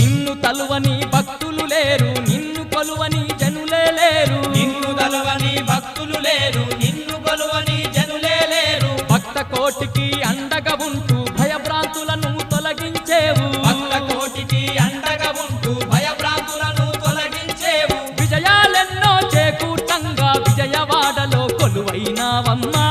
నిన్ను తలువని భక్తులు లేరు నిన్ను కొలువని జనులే లేరు. నిన్ను తలువని భక్తులు లేరు నిన్ను కొలువని జనులే లేరు. భక్త కోటికి అండగా ఉంటూ భయభ్రాంతులను తొలగించేవు. భక్త కోటికి అండగా ఉంటూ భయభ్రాంతులను తొలగించేవు. విజయాలెన్నో చేకూటంగా విజయవాడలో కొలువైనావమ్మా.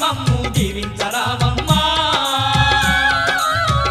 మమ్ము జీవించరామమ్మ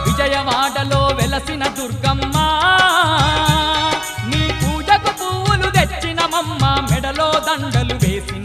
విజయవాడలో వెలసిన దుర్గమ్మ. నీ పూజకు పువ్వులు తెచ్చినమమ్మ మెడలో దండలు